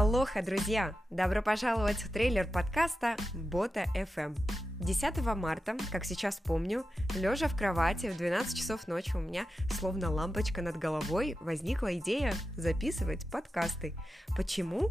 Алоха, друзья! Добро пожаловать в трейлер подкаста Бота FM. 10 марта, как сейчас помню, лежа в кровати в 12 часов ночи у меня, словно лампочка над головой, возникла идея записывать подкасты. Почему?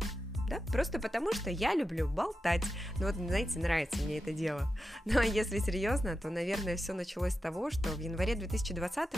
Да, просто потому что я люблю болтать. Ну вот, знаете, нравится мне это дело. Ну а если серьезно, то, наверное, все началось с того, что в январе 2020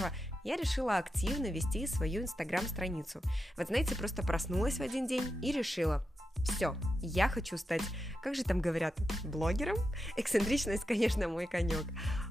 я решила активно вести свою инстаграм-страницу. Вот, знаете, просто проснулась в один день и решила, все, я хочу стать, как же там говорят, блогером? Эксцентричность, конечно, мой конек.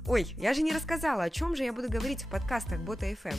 Ой, я же не рассказала, о чем же я буду говорить в подкастах Бота FM.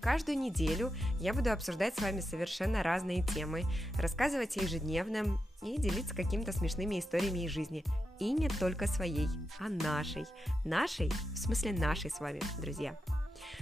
Каждую неделю я буду обсуждать с вами совершенно разные темы, рассказывать о ежедневном и делиться какими-то смешными историями из жизни. И не только своей, а нашей. Нашей, в смысле нашей с вами, друзья.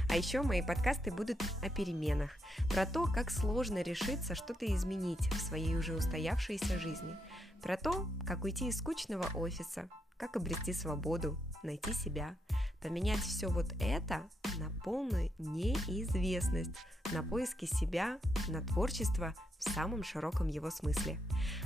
А еще мои подкасты будут о переменах, про то, как сложно решиться что-то изменить в своей уже устоявшейся жизни, про то, как уйти из скучного офиса, как обрести свободу, найти себя, поменять все вот это на полную неизвестность, на поиски себя, на творчество в самом широком его смысле.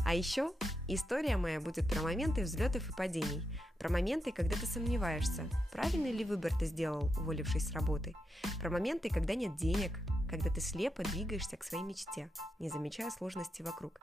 А еще история моя будет про моменты взлетов и падений, про моменты, когда ты сомневаешься, правильный ли выбор ты сделал, уволившись с работы, про моменты, когда нет денег, когда ты слепо двигаешься к своей мечте, не замечая сложности вокруг.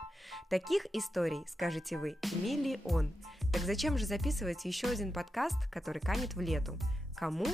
Таких историй, скажете вы, миллион. Так зачем же записывать еще один подкаст, который канет в лету? Кому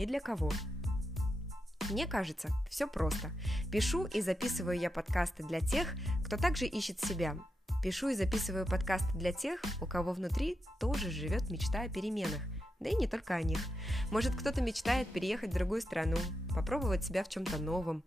и для кого? Мне кажется, все просто. Пишу и записываю я подкасты для тех, кто также ищет себя. Пишу и записываю подкасты для тех, у кого внутри тоже живет мечта о переменах – да и не только о них. Может, кто-то мечтает переехать в другую страну, попробовать себя в чем-то новом,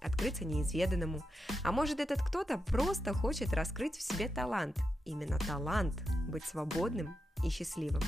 открыться неизведанному. А может, этот кто-то просто хочет раскрыть в себе талант. Именно талант быть свободным и счастливым.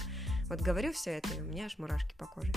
Вот говорю все это, и у меня аж мурашки по коже.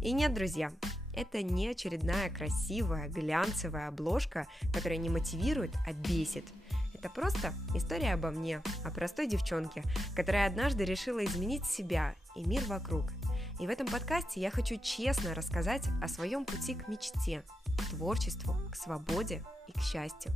И нет, друзья, это не очередная красивая, глянцевая обложка, которая не мотивирует, а бесит. Это просто история обо мне, о простой девчонке, которая однажды решила изменить себя и мир вокруг. И в этом подкасте я хочу честно рассказать о своем пути к мечте, к творчеству, к свободе и к счастью.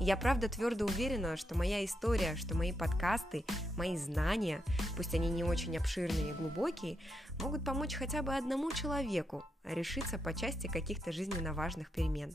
я правда твердо уверена, что моя история, что мои подкасты, мои знания, пусть они не очень обширные и глубокие, могут помочь хотя бы одному человеку решиться по части каких-то жизненно важных перемен.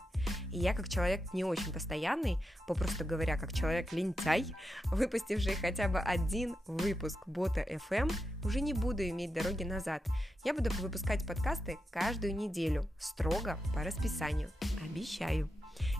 И я, как человек не очень постоянный, попросту говоря, как человек лентяй, выпустивший хотя бы один выпуск бота FM, уже не буду иметь дороги назад. Я буду выпускать подкасты каждую неделю, строго по расписанию. Обещаю.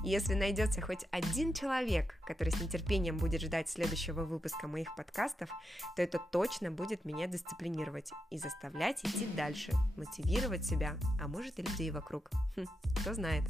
Если найдется хоть один человек, который с нетерпением будет ждать следующего выпуска моих подкастов, то это точно будет меня дисциплинировать и заставлять идти дальше, мотивировать себя, а может и людей вокруг. Хм, кто знает.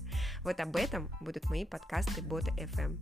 Вот об этом будут мои подкасты Бота FM.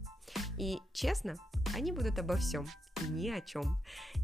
И честно, они будут обо всем и ни о чем.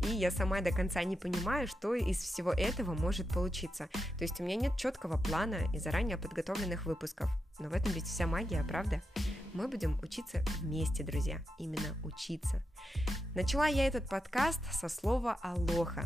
И я сама до конца не понимаю, что из всего этого может получиться. То есть у меня нет четкого плана и заранее подготовленных выпусков. Но в этом ведь вся магия, правда? Мы будем учиться вместе, друзья. Именно учиться. Начала я этот подкаст со слова «алоха».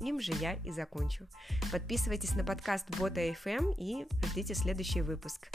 Им же я и закончу. Подписывайтесь на подкаст Бота FM и ждите следующий выпуск.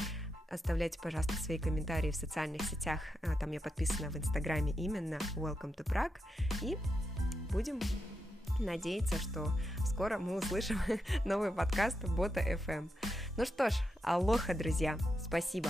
Оставляйте, пожалуйста, свои комментарии в социальных сетях. А, там я подписана в Инстаграме именно Welcome to Prague. И будем надеяться, что скоро мы услышим новый подкаст Бота FM. Ну что ж, алоха, друзья, спасибо.